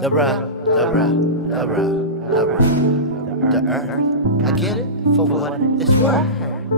the real, the real, the real, the real, the earth. I get it for what it's worth.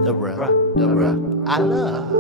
The real, the real, I love.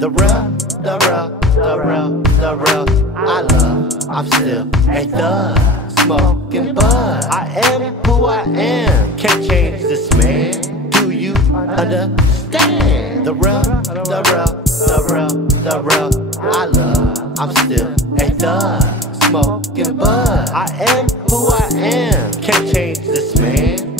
The real, the real, the real, the real, I love. I'm still a thug, smoking bud. I am who I am. Can't change this man. Do you understand? The real, the real, the real, the real, I love. I'm still a thug, smoking bud. I am who I am. Can't change this man.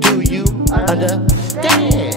Do you understand?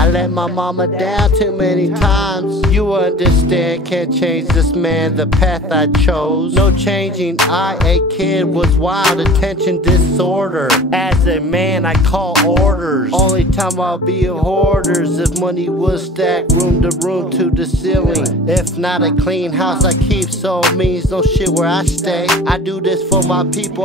I let my mama down too many times. You understand, can't change this man, the path I chose. No changing, I, a kid, was wild, attention disorder. As a man, I call orders. Only time I'll be a hoarders if money was stacked room to room to the ceiling. If not a clean house I keep, so means no shit where I stay. I do this for my people,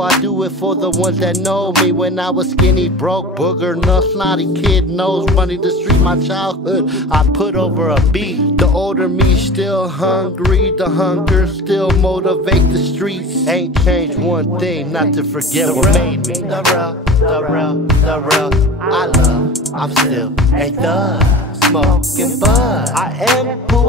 I do it for the ones that know me. When I was skinny, broke, booger, no snotty kid knows running the street my childhood. I put over a beat. The older me still hungry. The hunger still motivate the streets. Ain't changed one thing, not to forget what made me. The real, the real, the real. I love. I'm still a thug, smoking bud. I am who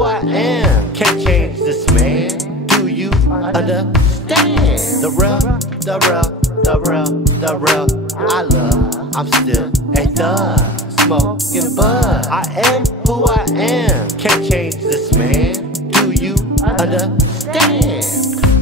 I am. Can't change this man. Do you understand? The real, the real, the real, the real. I love. I'm still a thug smoking bud. I am who I am. Can't change this man. Do you understand?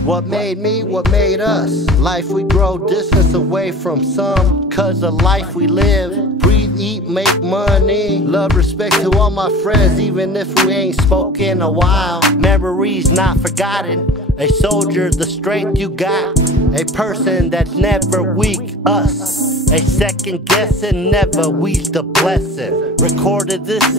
What made me, what made us? Life we grow distance away from some. Cause the life we live. Breathe, eat, make money. Love, respect to all my friends, even if we ain't spoken a while. Memories not forgotten. A soldier, the strength you got. A person that's never weak, us. A second guessing, never we's the blessing. Recorded this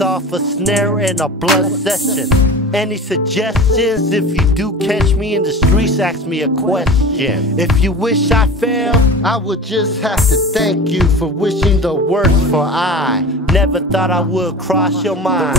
off a snare and a blunt session. Any suggestions? If you do catch me in the streets, ask me a question. If you wish I failed, I would just have to thank you for wishing the worst for I. Never thought I would cross your mind.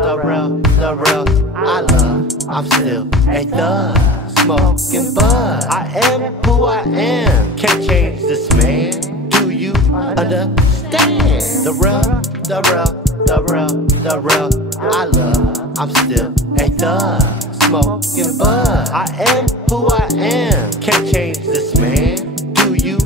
The real, the real, I love. I'm still a thug smoking bud. I am who I am. Can't change this man. Do you understand? The real, the real, the real, the real. I love. I'm still a thug. Smoking bud. I am who I am. Can't change this man. Do you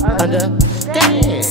understand?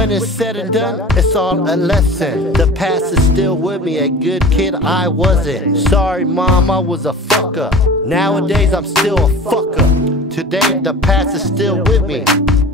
When it's said and done, it's all a lesson. The past is still with me, a good kid I wasn't. Sorry, mom, I was a fucker. Nowadays, I'm still a fucker. Today, the past is still with me.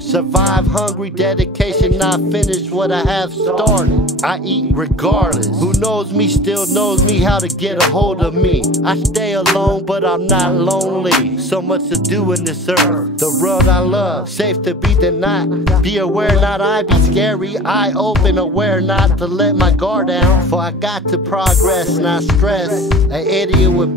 Survive hungry, dedication, not finish what I have started. I eat regardless. Who knows me still knows me how to get a hold of me. I stay alone, but I'm not lonely. So much to do in this earth. The world I love, safe to be denied. Be aware, not I be scary. I open, aware not to let my guard down. For I got to progress, not stress. An idiot with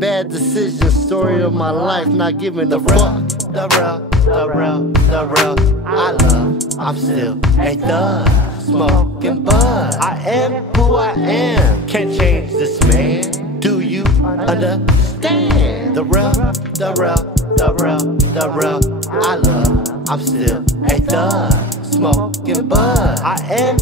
bad decisions. Story of my life, not giving a fuck. The real, the real, the real. I love. I'm still a thug, smoking bud. I am who I am. Can't change this man. Do you understand? The real, the real, the real, the real. I love. I'm still a thug, smoking bud. I am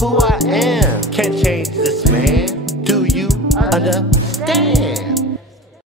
who I am. Can't change this man. Do you understand?